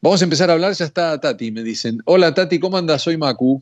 Vamos a empezar a hablar, ya está Tati, me dicen. Hola Tati, ¿cómo andas? Soy Macu.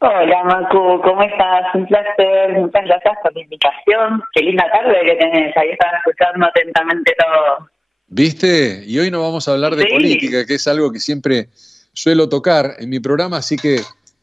Hola Macu, ¿cómo estás? Un placer, muchas gracias por la invitación. Qué linda tarde que tenés, ahí están escuchando atentamente todo. ¿Viste? Y hoy no vamos a hablar de política, que es algo que siempre suelo tocar en mi programa, así que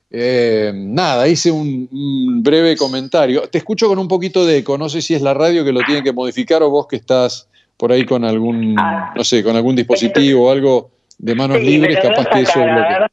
eh, nada, hice un, un, breve comentario. Te escucho con un poquito de eco, no sé si es la radio que lo tiene que modificar o vos que estás por ahí con algún, ah. no sé, con algún dispositivo o algo de manos libres, capaz que eso es lo que...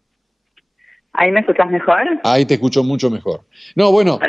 ¿Ahí me escuchas mejor? Ahí te escucho mucho mejor. No, bueno,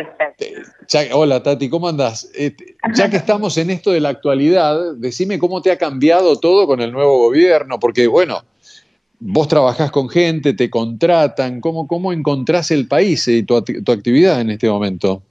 hola Tati, ¿cómo andás? Eh, ya que estamos en esto de la actualidad, decime cómo te ha cambiado todo con el nuevo gobierno, porque bueno, vos trabajás con gente, te contratan, ¿cómo, cómo encontrás el país y tu, tu actividad en este momento?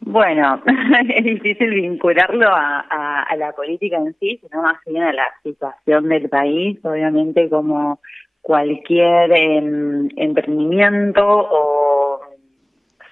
Bueno, es difícil vincularlo a, la política en sí, sino más bien a la situación del país, obviamente como cualquier em, emprendimiento o,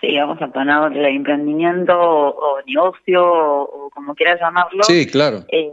sí, vamos a emprendimiento o, negocio o, como quieras llamarlo. Sí, claro. Eh,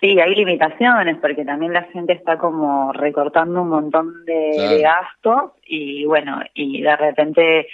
sí, hay limitaciones porque también la gente está como recortando un montón de gastos y bueno, y de repente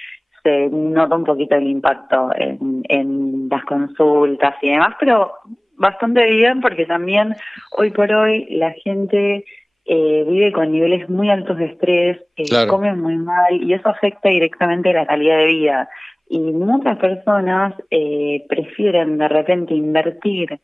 se nota un poquito el impacto en, las consultas y demás, pero bastante bien porque también hoy por hoy la gente eh, vive con niveles muy altos de estrés, eh, come muy mal y eso afecta directamente la calidad de vida. Y muchas personas eh, prefieren de repente invertir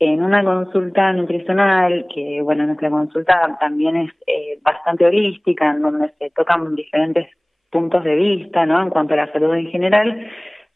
en una consulta nutricional, que bueno, nuestra consulta también es eh, bastante holística, en donde se tocan diferentes puntos de vista, ¿no? En cuanto a la salud en general,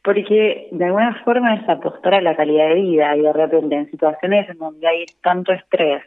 porque de alguna forma es apostar a la calidad de vida y de repente en situaciones en donde hay tanto estrés,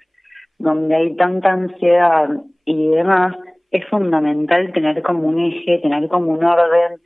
donde hay tanta ansiedad y demás, es fundamental tener como un eje, tener como un orden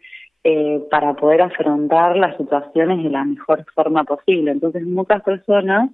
eh, para poder afrontar las situaciones de la mejor forma posible. Entonces muchas personas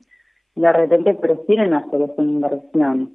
de repente prefieren hacer esa inversión.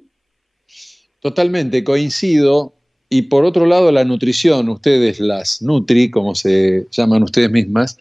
Totalmente, coincido. Y por otro lado, la nutrición, ustedes, las Nutri, como se llaman ustedes mismas,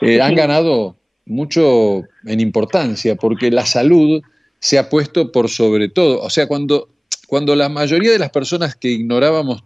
eh, han ganado mucho en importancia porque la salud se ha puesto por sobre todo. O sea, cuando, cuando la mayoría de las personas que ignorábamos,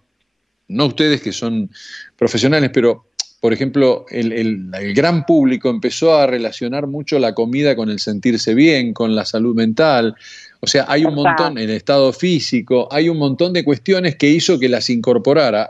no ustedes que son profesionales, pero por ejemplo, el, el, gran público empezó a relacionar mucho la comida con el sentirse bien, con la salud mental, o sea, hay un montón en el estado físico, hay un montón de cuestiones que hizo que las incorporara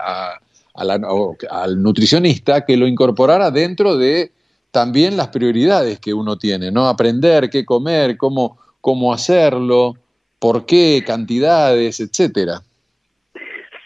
al nutricionista, que lo incorporara dentro de también las prioridades que uno tiene, ¿no? Aprender qué comer, cómo, cómo hacerlo, por qué, cantidades, etcétera.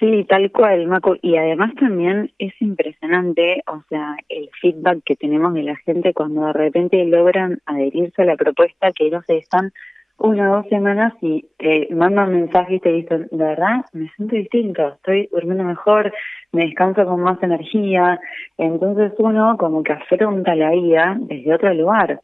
Sí, tal cual, Maco. Y además también es impresionante, o sea, el feedback que tenemos de la gente cuando de repente logran adherirse a la propuesta que ellos están una o dos semanas y te mandan mensajes y te dicen, de verdad, me siento distinto, estoy durmiendo mejor, me descanso con más energía. Entonces uno como que afronta la vida desde otro lugar.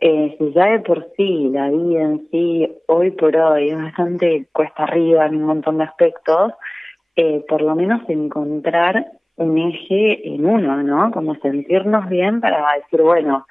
Eh, si ya de por sí la vida en sí, hoy por hoy, es bastante cuesta arriba en un montón de aspectos, eh, por lo menos encontrar un eje en uno, ¿no? Como sentirnos bien para decir, bueno,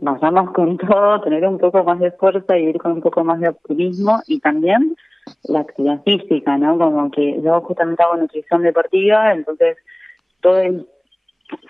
nos vamos con todo, tener un poco más de fuerza y ir con un poco más de optimismo y también la actividad física, ¿no? Como que yo justamente hago nutrición deportiva, entonces todo el...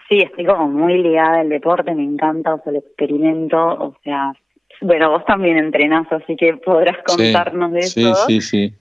Sí, estoy como muy ligada al deporte, me encanta, o sea, el experimento, o sea, bueno, vos también entrenás, así que podrás contarnos de eso. Sí, sí, sí.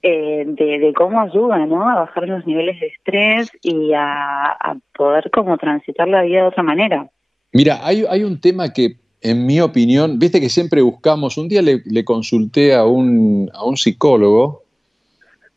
Eh, de, cómo ayuda, ¿no? A bajar los niveles de estrés y a, a poder como transitar la vida de otra manera. Mira, hay, un tema que, en mi opinión, viste que siempre buscamos, un día le, consulté a un, a un, psicólogo,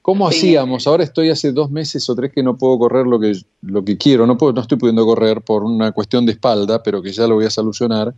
¿cómo hacíamos? Ahora estoy hace dos meses o tres que no puedo correr lo que, lo que quiero, no, puedo, no estoy pudiendo correr por una cuestión de espalda, pero que ya lo voy a solucionar.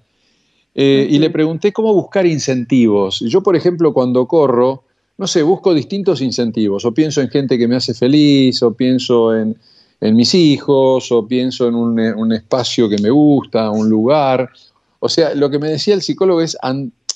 Eh, y le pregunté cómo buscar incentivos. Yo, por ejemplo, cuando corro, no sé, busco distintos incentivos, o pienso en gente que me hace feliz, o pienso en, en mis hijos o pienso en un, espacio que me gusta, un lugar. O sea, lo que me decía el psicólogo es,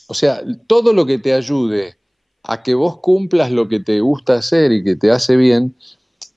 o sea, todo lo que te ayude a que vos cumplas lo que te gusta hacer y que te hace bien,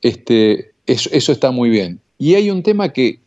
este, eso, está muy bien. Y hay un tema que,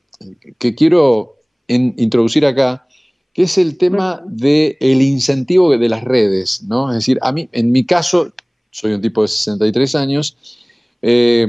quiero introducir acá, que es el tema del el incentivo de las redes, ¿no? Es decir, a mí, en mi caso, soy un tipo de 63 años, eh,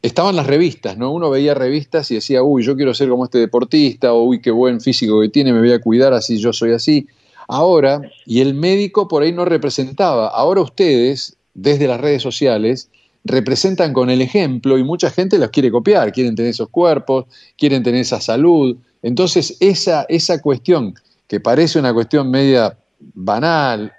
estaban las revistas, ¿no? Uno veía revistas y decía, uy, yo quiero ser como este deportista, o uy, qué buen físico que tiene, me voy a cuidar así, yo soy así. Ahora, y el médico por ahí no representaba, ahora ustedes, desde las redes sociales, representan con el ejemplo y mucha gente los quiere copiar, quieren tener esos cuerpos, quieren tener esa salud. Entonces, esa, esa cuestión que parece una cuestión media banal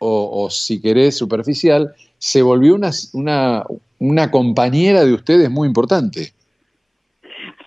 o, si querés superficial, se volvió una, una, una compañera de ustedes muy importante.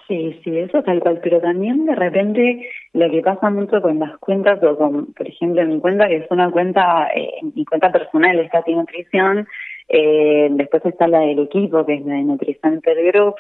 Sí, sí, eso tal cual, pero también de repente lo que pasa mucho con las cuentas, o con, por ejemplo, en mi cuenta, que es una cuenta, eh, mi cuenta personal es Katy Nutrición, eh, después está la del equipo, que es la de Nutrición Intergroup,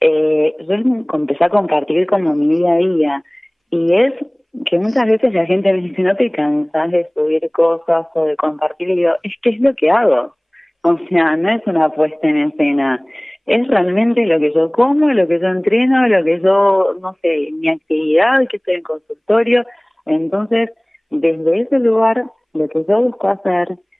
eh, yo empecé a compartir como mi día a día, y es que muchas veces la gente me dice, no te cansas de subir cosas o de compartir, y digo, es que es lo que hago. O sea, no es una puesta en escena, es realmente lo que yo como, lo que yo entreno, lo que yo, no sé, mi actividad, que estoy en consultorio. Entonces, desde ese lugar, lo que yo busco hacer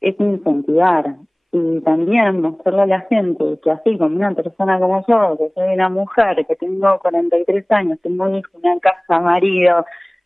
es incentivar y también mostrarle a la gente que así como una persona como yo, que soy una mujer, que tengo 43 años, tengo un hijo, una casa, marido,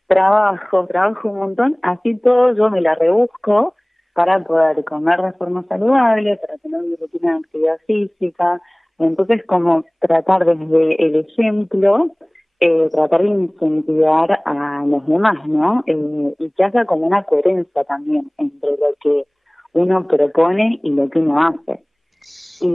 trabajo, trabajo un montón, así todo yo me la rebusco para poder comer de forma saludable, para tener mi rutina de actividad física. Entonces, como tratar desde el ejemplo, eh, tratar de incentivar a los demás, ¿no? Eh, y que haya como una coherencia también entre lo que uno propone y lo que uno hace.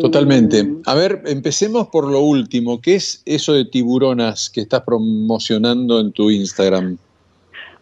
Totalmente. A ver, empecemos por lo último. ¿Qué es eso de tiburonas que estás promocionando en tu Instagram?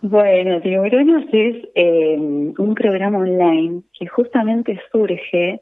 Bueno, Tiburones es eh, un programa online que justamente surge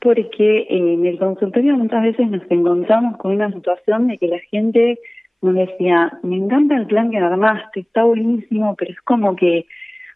porque en el consultorio muchas veces nos encontramos con una situación de que la gente nos decía, me encanta el plan que armaste, está buenísimo, pero es como que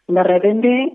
de repente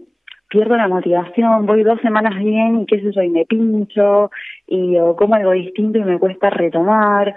pierdo la motivación, voy dos semanas bien y qué sé yo, y me pincho, y o como algo distinto y me cuesta retomar.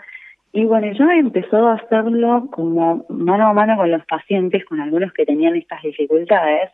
Y bueno, yo he empezado a hacerlo como mano a mano con los pacientes, con algunos que tenían estas dificultades,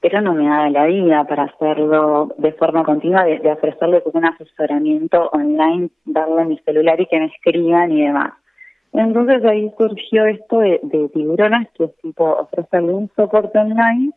pero no me da la vida para hacerlo de forma continua, de, ofrecerle como un asesoramiento online, darle mi celular y que me escriban y demás. Entonces ahí surgió esto de, de tiburonas, que es tipo ofrecerle un soporte online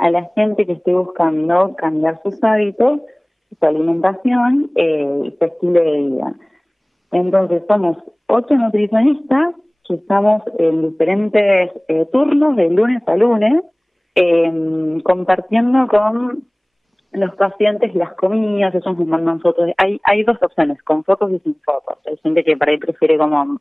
a la gente que esté buscando cambiar sus hábitos, su alimentación eh, y su estilo de vida. Entonces somos ocho nutricionistas que estamos en diferentes eh, turnos de lunes a lunes, em, compartiendo con los pacientes las comidas, ellos nos mandan fotos. Hay, hay dos opciones, con fotos y sin fotos. Hay gente que por ahí prefiere como...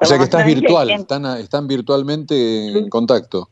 o sea que estás virtual, están, están virtualmente en contacto.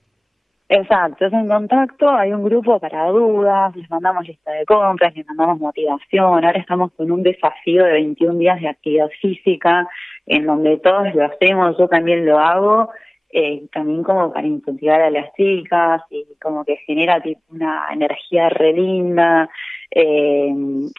Exacto, es en contacto, hay un grupo para dudas, les mandamos lista de compras, les mandamos motivación, ahora estamos con un desafío de 21 días de actividad física, en donde todos lo hacemos, yo también lo hago, eh, también como para incentivar a las chicas y como que genera una energía re linda, eh,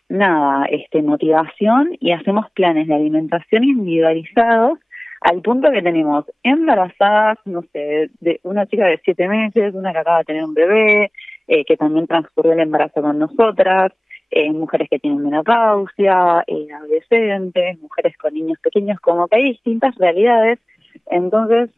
nada, este motivación y hacemos planes de alimentación individualizados al punto que tenemos embarazadas, no sé, de una chica de siete meses, una que acaba de tener un bebé, eh, que también transcurrió el embarazo con nosotras, eh, mujeres que tienen menopausia, eh, adolescentes, mujeres con niños pequeños, como que hay distintas realidades. Entonces,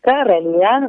cada realidad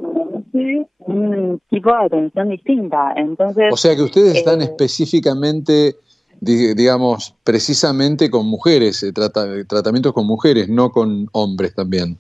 tiene un tipo de atención distinta. Entonces, o sea que ustedes están específicamente digamos, precisamente con mujeres, eh, trata, tratamientos con mujeres, no con hombres también.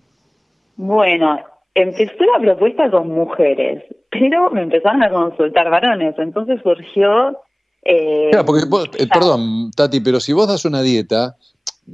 Bueno, empezó la propuesta con mujeres, pero me empezaron a consultar varones, entonces surgió... Eh, claro, porque eh, perdón, Tati, pero si vos das una dieta,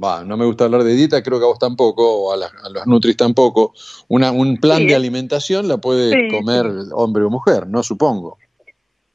va, no me gusta hablar de dieta, creo que a vos tampoco, o a, los nutris tampoco, una, un plan de alimentación la puede comer hombre o mujer, ¿no? Supongo.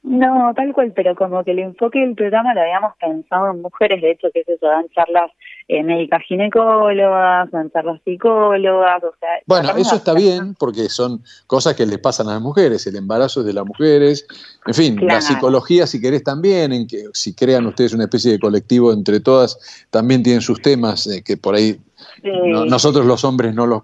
No, tal cual, pero como que el enfoque del programa lo habíamos pensado en mujeres, de hecho, que se eso, dan charlas eh, médicas ginecólogas, dan charlas psicólogas, o sea... Bueno, eso está bien, porque son cosas que les pasan a las mujeres, el embarazo es de las mujeres, en fin, la psicología, si querés, también, en que si crean ustedes una especie de colectivo entre todas, también tienen sus temas eh, que por ahí nosotros los hombres no los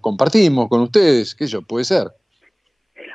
compartimos con ustedes, que yo, puede ser.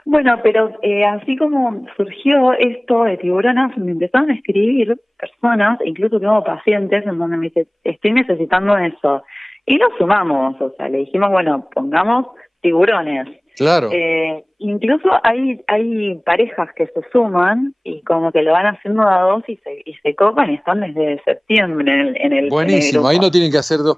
Bueno, pero eh, así como surgió esto de tiburonas, me empezaron a escribir personas, incluso tengo pacientes en donde me dicen, estoy necesitando eso. Y lo sumamos, o sea, le dijimos, bueno, pongamos tiburones. Claro. Eh, incluso hay hay parejas que se suman y como que lo van haciendo a dos y se, y se copan y están desde septiembre en el, en el Buenísimo, ahí no tienen que hacer dos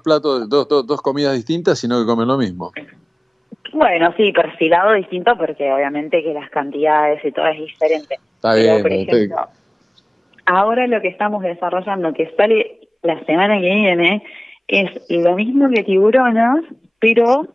platos, dos, dos, dos comidas distintas, sino que comen lo mismo. Bueno, sí, perfilado distinto porque obviamente que las cantidades y todo es diferente. Está bien. ahora lo que estamos desarrollando, que sale la semana que viene, es lo mismo que tiburonas, pero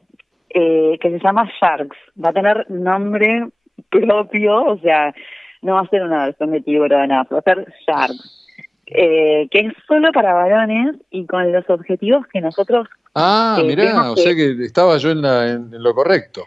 eh, que se llama Sharks. Va a tener nombre propio, o sea, no va a ser una versión de tiburonas, va a ser Sharks. Eh, que es solo para varones y con los objetivos que nosotros... Ah, eh, mirá, o sea que estaba yo en, lo correcto.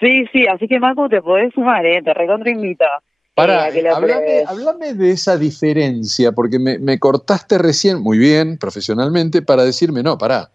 Sí, sí, así que Marco te podés sumar, ¿eh? te recontra invito. Para, hablame, de esa diferencia, porque me, me, cortaste recién, muy bien, profesionalmente, para decirme, no, pará,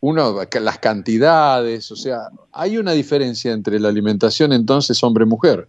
uno, las cantidades, o sea, hay una diferencia entre la alimentación entonces hombre-mujer.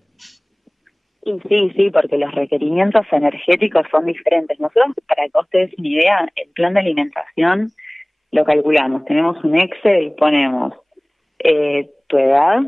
Y sí, sí, porque los requerimientos energéticos son diferentes. Nosotros, para que ustedes una idea, el plan de alimentación lo calculamos. Tenemos un Excel y ponemos eh, tu edad,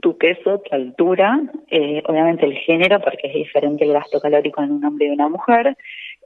tu peso, tu altura, eh, obviamente el género, porque es diferente el gasto calórico en un hombre y una mujer,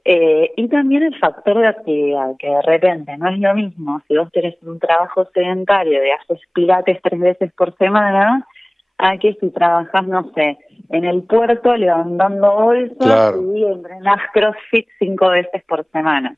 eh, y también el factor de actividad, que de repente no es lo mismo si vos tenés un trabajo sedentario de haces pilates tres veces por semana, a que si trabajas, no sé, en el puerto levantando bolsas y entrenás CrossFit cinco veces por semana.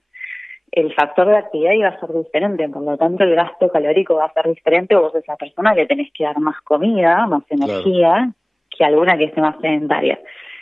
El factor de actividad iba a ser diferente, por lo tanto el gasto calórico va a ser diferente, vos esa persona le tenés que dar más comida, más energía, que alguna que esté más sedentaria.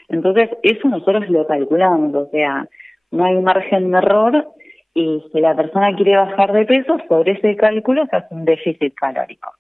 Entonces, eso nosotros lo calculamos, o sea, no hay margen de error y si la persona quiere bajar de peso, sobre ese cálculo se hace un déficit calórico.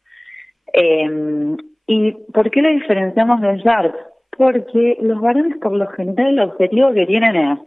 Eh, ¿Y por qué lo diferenciamos del SHARP? Porque los varones por lo general el objetivo que tienen es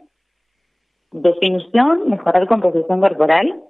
definición, mejorar composición corporal,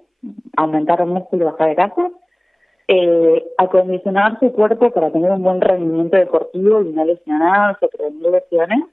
aumentar el músculo y bajar de grasa, eh, acondicionar su cuerpo para tener un buen rendimiento deportivo y no lesionarse, prevenir lesiones,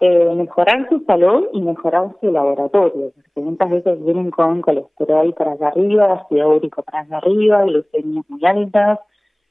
eh, mejorar su salud y mejorar su laboratorio, porque muchas veces vienen con colesterol para allá arriba, ácido úrico para allá arriba, glucemias muy altas,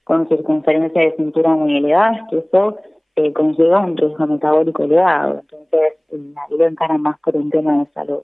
con circunferencia de cintura muy elevada, que eso eh, conlleva un riesgo metabólico elevado. Entonces, ahí lo encara más por un tema de salud.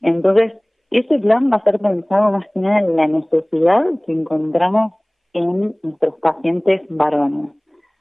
Entonces, ese plan va a ser pensado más que nada en la necesidad que encontramos en nuestros pacientes varones.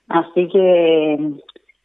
Así que,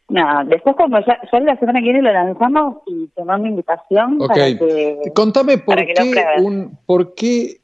nada, después como ya, la semana que viene lo lanzamos y te mando invitación para que... Contame por, qué un, por qué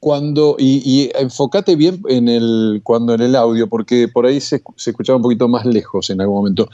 cuando, y, enfócate bien en el, cuando en el audio, porque por ahí se, escuchaba un poquito más lejos en algún momento.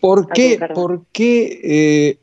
¿Por qué, ¿por qué eh,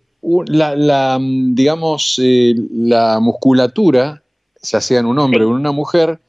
la, digamos, eh, la musculatura, ya sea en un hombre o en una mujer,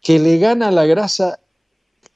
que le gana la grasa,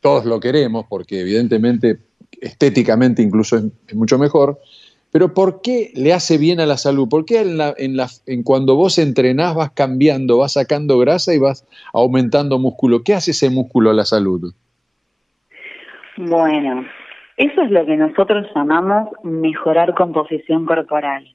todos lo queremos, porque evidentemente estéticamente incluso es mucho mejor, pero ¿por qué le hace bien a la salud? ¿Por qué en, la, en, la, en cuando vos entrenás vas cambiando, vas sacando grasa y vas aumentando músculo? ¿Qué hace ese músculo a la salud? Bueno, eso es lo que nosotros llamamos mejorar composición corporal.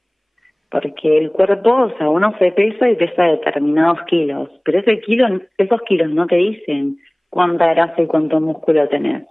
Porque el cuerpo, o sea, uno se pesa y pesa determinados kilos, pero ese kilo, esos kilos no te dicen cuánta grasa y cuánto músculo tenés.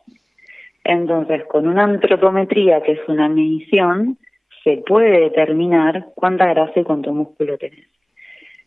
Entonces, con una antropometría, que es una medición, se puede determinar cuánta grasa y cuánto músculo tenés.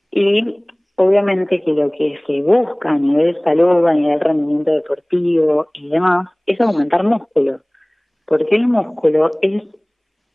Y obviamente que lo que se busca a nivel salud, a nivel rendimiento deportivo y demás, es aumentar músculo, porque el músculo es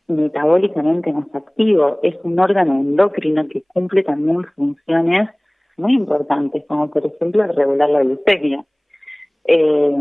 metabólicamente más activo, es un órgano endocrino que cumple también funciones muy importantes, como por ejemplo regular la glucemia. Eh,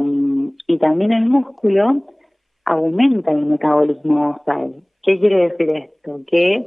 y también el músculo aumenta el metabolismo basal, ¿Qué quiere decir esto? Que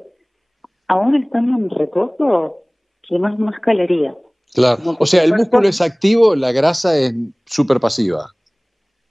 aún estando en reposo, quemas más calorías. Claro, o sea, el músculo es activo, la grasa es súper pasiva.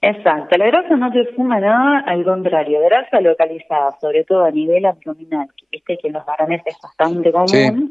Exacto, la grasa no te fuma nada, al contrario, grasa localizada, sobre todo a nivel abdominal, viste que en los varones es bastante común,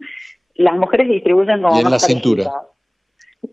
las mujeres distribuyen como y en la cintura.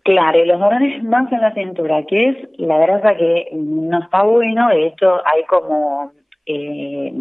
Claro, y los varones más en la cintura, que es la grasa que no está bueno, de hecho hay como eh,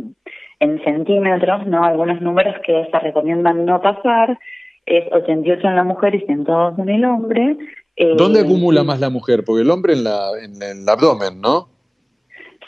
en centímetros, ¿no? Algunos números que se recomiendan no pasar, es 88 en la mujer y 102 en el hombre. Eh, ¿Dónde acumula más la mujer? Porque el hombre en, la, en el abdomen, ¿no?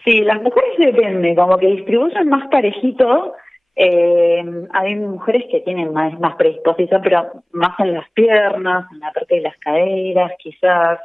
Sí, las mujeres depende, como que distribuyen más parejito. Eh, hay mujeres que tienen más, más predisposición, pero más en las piernas, en la parte de las caderas, quizás.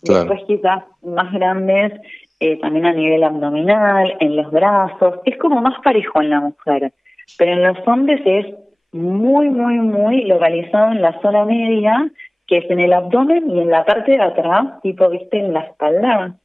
Después quizás más grandes, eh, también a nivel abdominal, en los brazos. Es como más parejo en la mujer. Pero en los hombres es muy, muy, muy localizado en la zona media, que es en el abdomen y en la parte de atrás, tipo, viste, en la espalda.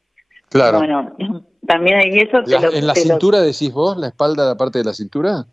Claro. Bueno, también hay eso. ¿En la cintura decís vos, la espalda, la parte de la cintura?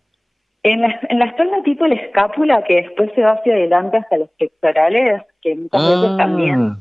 En la, en la espalda tipo la escápula, que después se va hacia adelante hasta los pectorales, que muchas veces también, ah.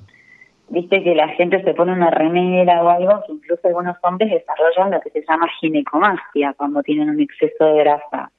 Viste que la gente se pone una remera o algo, que incluso algunos hombres desarrollan lo que se llama ginecomastia, cuando tienen un exceso de grasa.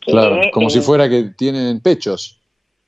claro, como si fuera que tienen pechos.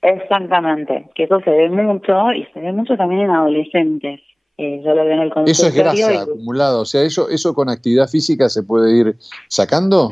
Exactamente, que eso se ve mucho y se ve mucho también en adolescentes. Eh, yo lo veo en el Eso es grasa acumulada, o sea, eso, eso con actividad física se puede ir sacando.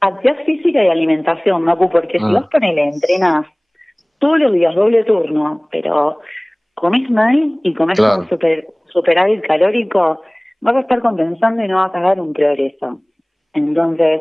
Actividad física y alimentación, ¿no? Porque si ah. vos ponele, entrenas todos los días, doble turno, pero comes mal y comes con super, superávit calórico, vas a estar compensando y no vas a dar un progreso. Entonces,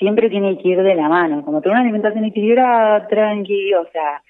siempre tiene que ir de la mano, como tener una alimentación equilibrada, tranqui, o sea,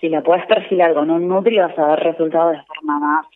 si la puedes perfilar con un nutri vas a dar resultados de forma más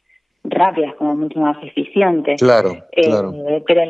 rápidas, como mucho más eficientes. Claro, eh, claro. Pero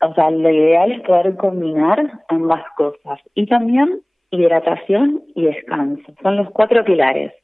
o sea, lo ideal es poder combinar ambas cosas. Y también hidratación y descanso. Son los cuatro pilares.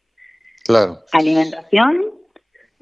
Claro. Alimentación,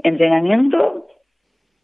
entrenamiento,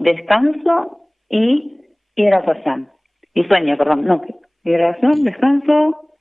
descanso y hidratación. Y sueño, perdón. No, hidratación, descanso.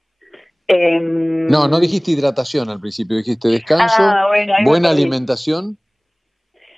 Em, no, no dijiste hidratación al principio, dijiste descanso, ah, buena alimentación.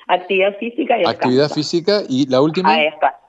Actividad física y descanso. Actividad física y la última. Ahí está.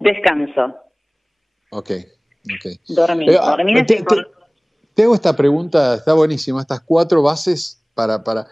Descanso. Ok, ok. Dormir. Eh, ah, te, hago esta pregunta, está buenísima, estas cuatro bases para... para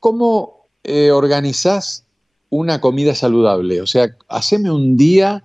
¿Cómo eh, organizás una comida saludable? O sea, haceme un día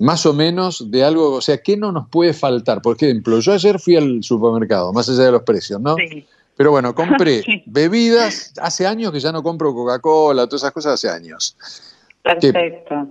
más o menos de algo, o sea, ¿qué no nos puede faltar? Por ejemplo, yo ayer fui al supermercado, más allá de los precios, ¿no? Sí. Pero bueno, compré bebidas, hace años que ya no compro Coca-Cola, todas esas cosas hace años. Perfecto.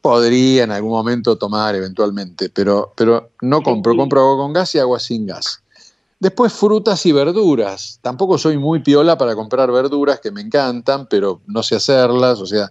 Podría en algún momento tomar eventualmente, pero, pero no compro, compro agua con gas y agua sin gas. Después frutas y verduras. Tampoco soy muy piola para comprar verduras que me encantan, pero no sé hacerlas. O sea,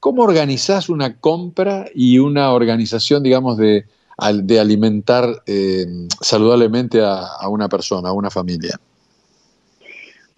¿cómo organizás una compra y una organización, digamos, de, de alimentar eh, saludablemente a una persona, a una familia?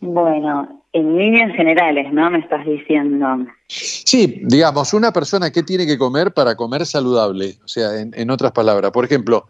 Bueno, en líneas generales, ¿no? Me estás diciendo. Sí, digamos, una persona que tiene que comer para comer saludable, o sea, en, otras palabras. Por ejemplo,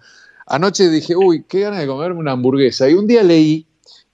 anoche dije, uy, qué ganas de comerme una hamburguesa. Y un día leí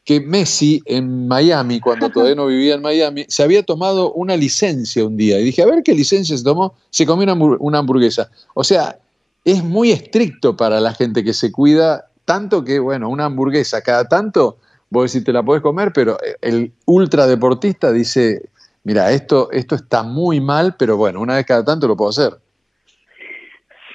que Messi en Miami, cuando todavía no vivía en Miami, se había tomado una licencia un día. Y dije, a ver qué licencia se tomó, se comió una hamburguesa. O sea, es muy estricto para la gente que se cuida, tanto que, bueno, una hamburguesa cada tanto vos decís te la podés comer, pero el ultradeportista dice, mira, esto, esto está muy mal, pero bueno, una vez cada tanto lo puedo hacer.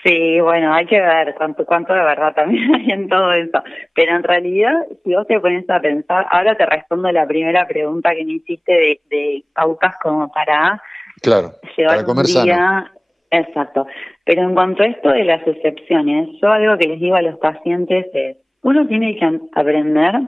Sí, bueno, hay que ver cuánto, cuánto de verdad también hay en todo eso. Pero en realidad, si vos te pones a pensar, ahora te respondo la primera pregunta que me hiciste de, de pautas como para claro, para comer sano. Exacto. Pero en cuanto a esto de las excepciones, yo algo que les digo a los pacientes es, uno tiene que aprender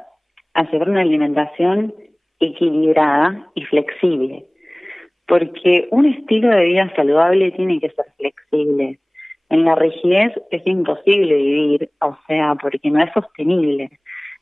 hacer una alimentación equilibrada y flexible, porque un estilo de vida saludable tiene que ser flexible. En la rigidez es imposible vivir, o sea, porque no es sostenible.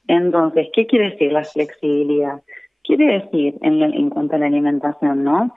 Entonces, ¿qué quiere decir la flexibilidad? Quiere decir, en, en cuanto a la alimentación, ¿no?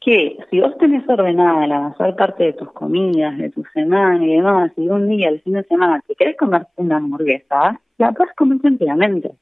Que si vos tenés ordenada la mayor parte de tus comidas, de tu semana y demás, y un día, el fin de semana, te querés comer una hamburguesa, la puedes comer tranquilamente.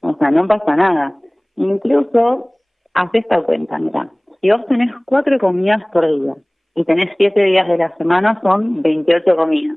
O sea, no pasa nada. Incluso, haz esta cuenta, mira, si vos tenés cuatro comidas por día y tenés siete días de la semana, son 28 comidas.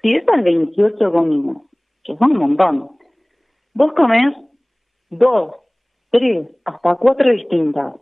Si esas 28 comidas, que son un montón, vos comés dos, tres, hasta cuatro distintas,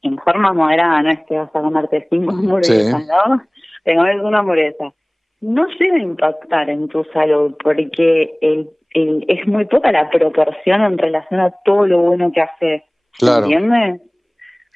en forma moderada, no es que vas a comerte cinco hamburguesas, ¿no? Te comes una hamburguesa. No llega a impactar en tu salud porque el, el, es muy poca la proporción en relación a todo lo bueno que hace. Claro. ¿Entiendes?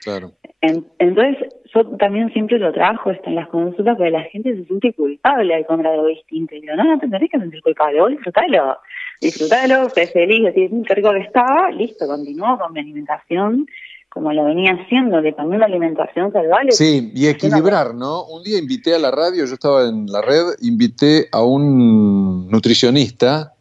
Claro. entonces, yo también siempre lo trabajo esto en las consultas porque la gente se siente culpable al comer algo distinto. Y digo, no, no te tenés que sentir culpable, vos disfrutalo. Disfrutalo, sé feliz, decir, qué rico que estaba, listo, continúo con mi alimentación como lo venía haciendo, que también la alimentación saludable. Sí, y equilibrar, ¿no? Un día invité a la radio, yo estaba en la red, invité a un nutricionista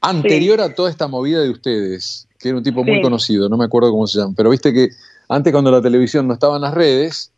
anterior a toda esta movida de ustedes, que era un tipo muy conocido, no me acuerdo cómo se llama, pero viste que antes cuando la televisión no estaba en las redes,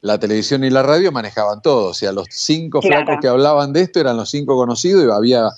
la televisión y la radio manejaban todo, o sea, los cinco flacos que hablaban de esto eran los cinco conocidos y había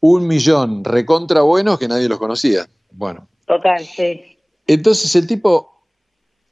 un millón recontra buenos que nadie los conocía. Bueno. Total, sí. Entonces el tipo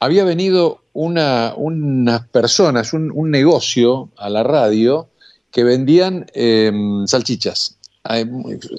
había venido una, unas personas, un, negocio a la radio que vendían em, salchichas.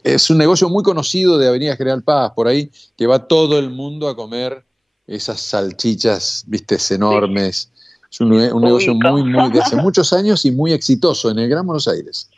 Es un negocio muy conocido de Avenida General Paz, por ahí, que va todo el mundo a comer esas salchichas, viste, enormes. Es un, negocio muy, muy, de hace muchos años y muy exitoso en el Gran Buenos Aires.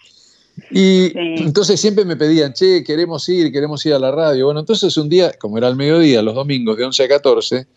Y entonces siempre me pedían, che, queremos ir, queremos ir a la radio. Bueno, entonces un día, como era el mediodía, los domingos de 11 a 14,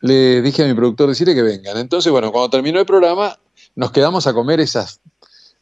le dije a mi productor, decirle que vengan. Entonces, bueno, cuando terminó el programa, nos quedamos a comer esas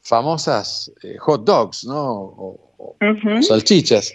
famosas eh, hot dogs, ¿no? O, salchichas.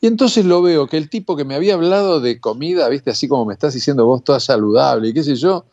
Y entonces lo veo que el tipo que me había hablado de comida, viste, así como me estás diciendo vos, toda saludable y qué sé yo,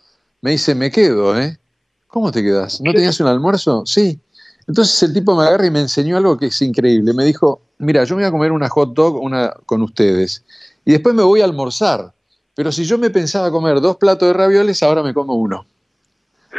me dice, me quedo, ¿eh? ¿Cómo te quedas? ¿No tenías un almuerzo? Sí. Entonces el tipo me agarra y me enseñó algo que es increíble. Me dijo, mira, yo me voy a comer una hot dog una, con ustedes y después me voy a almorzar. Pero si yo me pensaba comer dos platos de ravioles, ahora me como uno.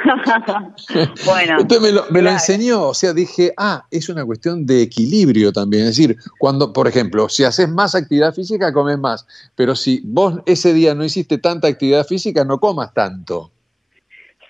bueno. Entonces me lo, enseñó, o sea, dije, ah, es una cuestión de equilibrio también. Es decir, cuando, por ejemplo, si haces más actividad física, comes más. Pero si vos ese día no hiciste tanta actividad física, no comas tanto.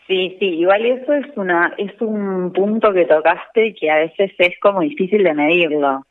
Sí, sí, igual eso es una es un punto que tocaste que a veces es como difícil de medirlo,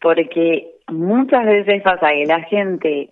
porque muchas veces pasa que la gente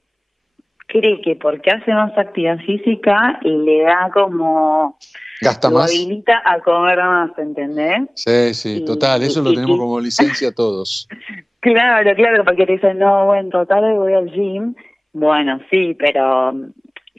cree que porque hace más actividad física le da como Gasta lo habilita a comer más, ¿entendés? Sí, sí, total, eso lo tenemos como licencia todos. claro, claro, porque te dicen, no, bueno, total voy al gym. Bueno, sí, pero mm,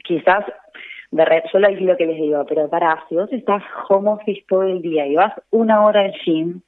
quizás, de re, yo lo que les digo, pero para, si vos estás home office todo el día y vas una hora al gym,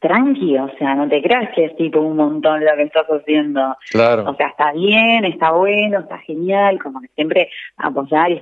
tranqui, o sea, no te creas que es tipo un montón lo que estás haciendo. Claro. O sea, está bien, está bueno, está genial, como que siempre apoyar y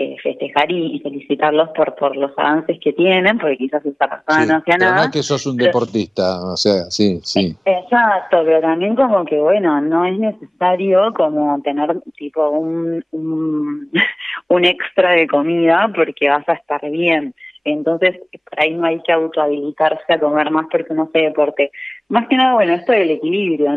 eh, festejar y, felicitarlos por por los avances que tienen, porque quizás esta persona no hacía nada. No que sos un deportista, o sea, sí, sí. Exacto, pero también como que, bueno, no es necesario como tener tipo un, un, un extra de comida porque vas a estar bien. Entonces, por ahí no hay que autohabilitarse a comer más porque no sé deporte. Más que nada, bueno, esto del equilibrio,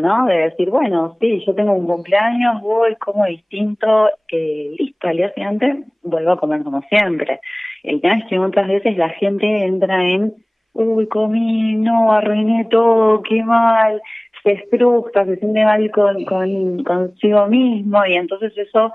¿no? De decir, bueno, sí, yo tengo un cumpleaños, voy, como distinto, eh, listo, al día siguiente vuelvo a comer como siempre. El tema es que muchas veces la gente entra en, uy, comí, no, arruiné todo, qué mal, se frustra, se siente mal con, con consigo mismo y entonces eso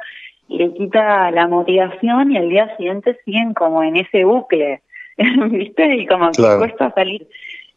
le quita la motivación y al día siguiente siguen como en ese bucle, ¿viste? Y como que cuesta salir.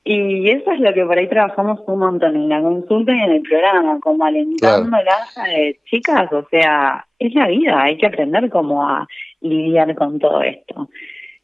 Y eso es lo que por ahí trabajamos un montón en la consulta y en el programa, como alentándolas eh, chicas, o sea, es la vida, hay que aprender cómo a lidiar con todo esto.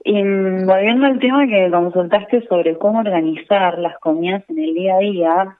Y volviendo al tema que consultaste sobre cómo organizar las comidas en el día a día,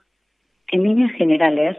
en líneas generales,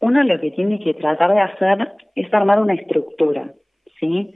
uno lo que tiene que tratar de hacer es armar una estructura, ¿sí?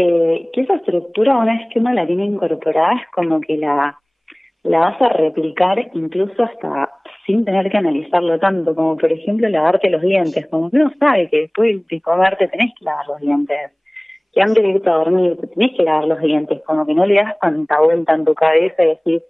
Eh, que esa estructura, una vez que uno la tiene incorporada, es como que la, la vas a replicar incluso hasta sin tener que analizarlo tanto, como por ejemplo lavarte los dientes, como que uno sabe que después de comer te tenés que lavar los dientes, que antes de irte a dormir te tenés que lavar los dientes, como que no le das tanta vuelta en tu cabeza y decir,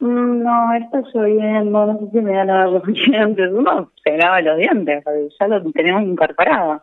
mm, no, está lloviendo, no sé si me da a lavar los dientes, uno se lava los dientes, ya lo tenemos incorporado.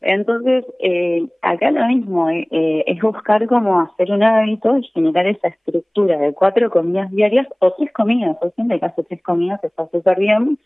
Entonces, eh, acá lo mismo, eh, eh, es buscar cómo hacer un hábito y generar esa estructura de cuatro comidas diarias o tres comidas. Por siempre que hace tres comidas está súper bien.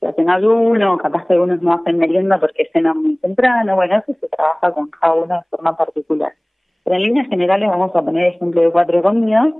Se hacen algunos, capaz que algunos no hacen merienda porque cenan muy temprano. Bueno, eso se trabaja con cada uno de forma particular. pero en líneas generales vamos a poner ejemplo de cuatro comidas.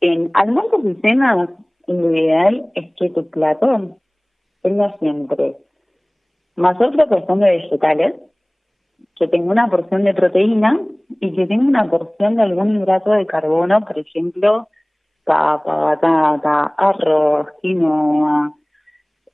En almuerzos y cenas, lo ideal es que tu plato tenga siempre más otra porción de vegetales, que tenga una porción de proteína y que tenga una porción de algún hidrato de carbono, por ejemplo, papa, batata, arroz, quinoa.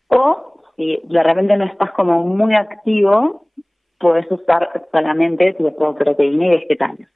O si de repente no estás como muy activo, puedes usar solamente tipo proteína y vegetales.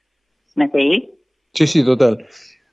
¿Me seguís? Sí, sí, total.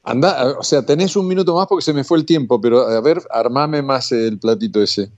Anda, o sea, tenés un minuto más porque se me fue el tiempo, pero a ver, armame más el platito ese.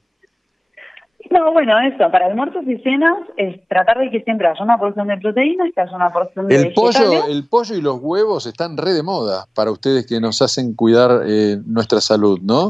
No, bueno, eso, para almuerzos y cenas es tratar de que siempre haya una porción de proteínas, que haya una porción de el pollo El pollo y los huevos están re de moda para ustedes que nos hacen cuidar eh, nuestra salud, ¿no?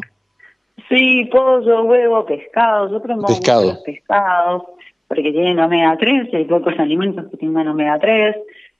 Sí, pollo, huevo, pescado, yo promuevo pescado. los pescados, porque tienen omega 3 y hay pocos alimentos que tengan omega 3.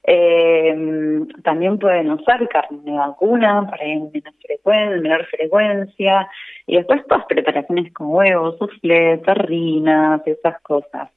Eh, también pueden usar carne de vacuna para menor, frecuencia, menor frecuencia. Y después todas preparaciones con huevos, suflé, tarrinas, esas cosas.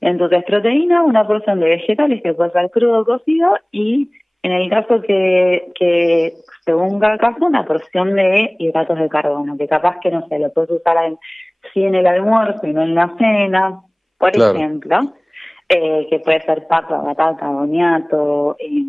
Entonces, proteína, una porción de vegetales que puede ser crudo o cocido y en el caso que, que según cada caso, una porción de hidratos de carbono, que capaz que no sé, lo puedes usar en, sí en el almuerzo y no en la cena, por ejemplo, eh, que puede ser papa, batata, boniato, eh,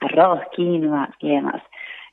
arroz, quinoa y demás.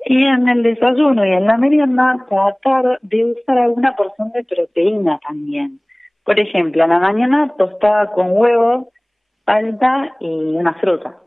Y en el desayuno y en la merienda tratar de usar alguna porción de proteína también. Por ejemplo, en la mañana tostada con huevo, palta y una fruta.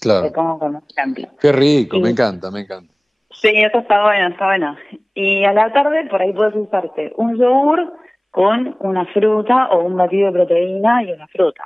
Claro. como ejemplo. Qué rico, me encanta, me encanta. Sí, eso está bueno, está bueno. Y a la tarde por ahí puedes usarte un yogur con una fruta o un batido de proteína y una fruta.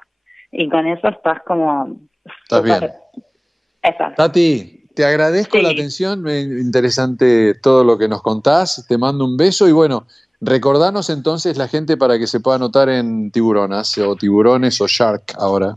Y con eso estás como... Estás bien. Exacto. Tati, te agradezco la atención, interesante todo lo que nos contás, te mando un beso y bueno, recordanos entonces la gente para que se pueda anotar en tiburonas o tiburones o shark ahora.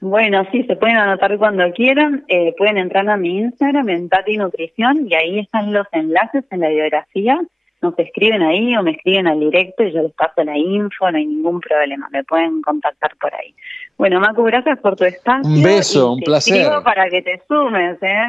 Bueno, sí, se pueden anotar cuando quieran. Eh, pueden entrar a mi Instagram en Tati Nutrición y ahí están los enlaces en la biografía. Nos escriben ahí o me escriben al directo y yo les paso la info, no hay ningún problema. Me pueden contactar por ahí. Bueno, Macu, gracias por tu espacio. Un beso, un placer. para que te sumes, ¿eh?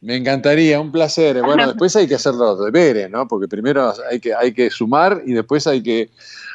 Me encantaría, un placer. Bueno, después hay que hacer los deberes, ¿no? Porque primero hay que, hay que sumar y después hay que,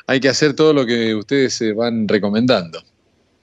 hay que hacer todo lo que ustedes se van recomendando.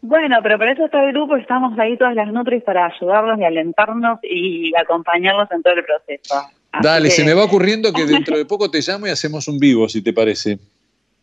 Bueno, pero por eso está el grupo, estamos ahí todas las Nutris para ayudarlos y alentarnos y acompañarlos en todo el proceso. Dale, se me va ocurriendo que dentro de poco te llamo y hacemos un vivo, si te parece.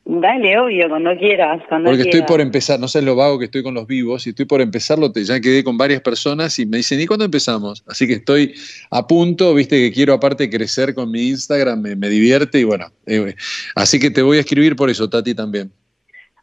Dale, obvio, cuando quieras. Cuando Porque estoy por empezar, no sé lo vago que estoy con los vivos, y estoy por empezarlo, ya quedé con varias personas y me dicen, ¿y cuándo empezamos? Así que estoy a punto, viste que quiero aparte crecer con mi Instagram, me, divierte y bueno, eh, así que te voy a escribir por eso, Tati, también.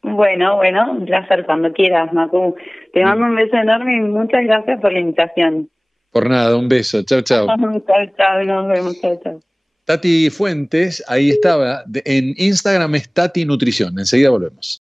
Bueno, bueno, un placer cuando quieras, Macu. Te mando un beso enorme y muchas gracias por la invitación. Por nada, un beso. Chao, chao. nos vemos. Chao, chao. Tati Fuentes, ahí estaba. En Instagram es Tati Nutrición. Enseguida volvemos.